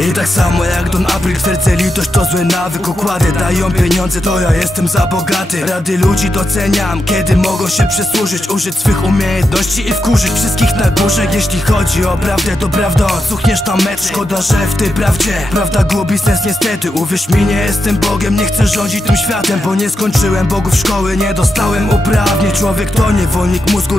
I tak samo jak Don April twierdzę litość to zły nawyk Układy. Dają pieniądze to ja jestem za bogaty. Rady ludzi doceniam kiedy mogą się przysłużyć. Użyć swych umiejętności i wkurzyć wszystkich na górze. Jeśli chodzi o prawdę to prawda Cuchniesz na mecz. Szkoda, że w tej prawdzie Prawda gubi sens niestety. Uwierz mi nie jestem Bogiem Nie chcę rządzić tym światem Bo nie skończyłem Bogów szkoły Nie dostałem uprawnień. Człowiek to niewolnik mózgu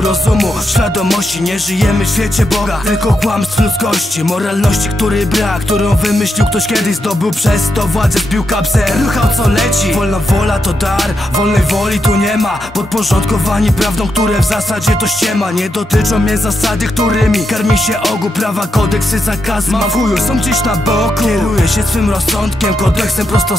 rozumu Świadomości. Nie żyjemy w świecie Boga Tylko kłamstw ludzkości Moralności, który brak Którą wymyślił ktoś kiedyś Zdobył przez to władzę Zbił kapsę Ruchał co leci? Wolna wola to dar Wolnej woli tu nie ma. Podporządkowani prawdą Które w zasadzie to ściema. Nie dotyczą mnie zasady Którymi karmi się ogół Prawa kodeksy zakazy Mam chuju, są gdzieś na boku. Kieruję się swym rozsądkiem Kodeksem prosto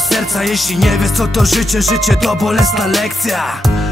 serca. Jeśli nie wiesz co to życie Życie to bolesna lekcja.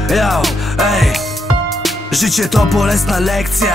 Yo, ej. Życie to bolesna lekcja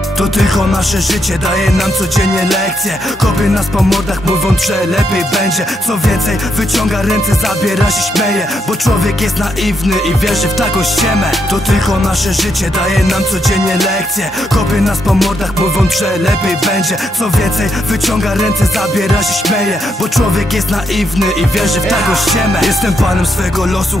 to tylko nasze życie daje nam codziennie lekcje. Kopie nas po mordach mówiąc, że lepiej będzie. Co więcej wyciąga ręce, zabiera się śmieje. Bo człowiek jest naiwny i wierzy w taką ściemę. To tylko nasze życie daje nam codziennie lekcje. Kopie nas po mordach mówiąc, że lepiej będzie. Co więcej wyciąga ręce, zabiera się śmieje. Bo człowiek jest naiwny i wierzy w taką ściemę. Jestem panem swego losu,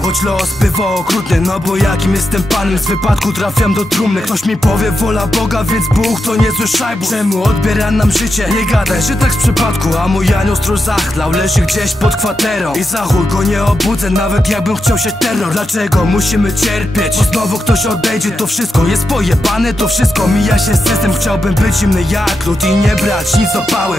choć los bywa okrutny. No bo jakim jestem panem, z wypadku trafiam do trumny. Ktoś mi powie wola Boga, więc Bóg to niezły szajbur Czemu odbiera nam życie? Nie gadaj, że tak z przypadku A mój anioł zachlał, leży gdzieś pod kwaterą. I za chuj go nie obudzę, nawet jakbym chciał się terror. Dlaczego musimy cierpieć? Bo znowu ktoś odejdzie, to wszystko jest pojebane To wszystko mija się z Chciałbym być zimny jak lód i nie brać nic opały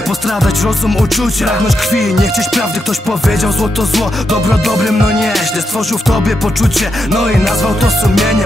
Postradać rozum, uczucie, pragnąć krwi. Nie chcieć prawdy, ktoś powiedział zło to zło. Dobro dobrym, no nieźle Stworzył w tobie poczucie, no i nazwał to sumieniem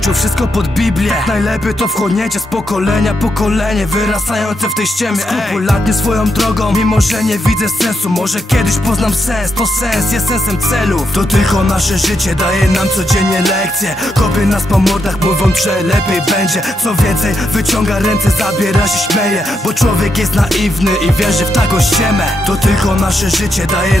Wszystko pod Biblię. Najlepiej to wchłonięcie z pokolenia pokolenie wyrastające w tej ściemie Skrupulatnie swoją drogą, mimo że nie widzę sensu. Może kiedyś poznam sens, to sens jest sensem celów. To tylko nasze życie daje nam codziennie lekcje. Kopie nas po mordach mówiąc, że lepiej będzie. Co więcej wyciąga ręce, zabiera się śmieje. Bo człowiek jest naiwny i wierzy w taką ściemę To tylko nasze życie daje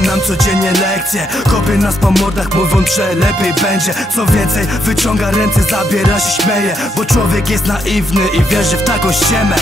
nam codziennie lekcje. Kopie nas po mordach mówiąc, że lepiej będzie. Co więcej wyciąga ręce, zabiera się śmieje Bo człowiek jest naiwny i wierzy w taką ściemę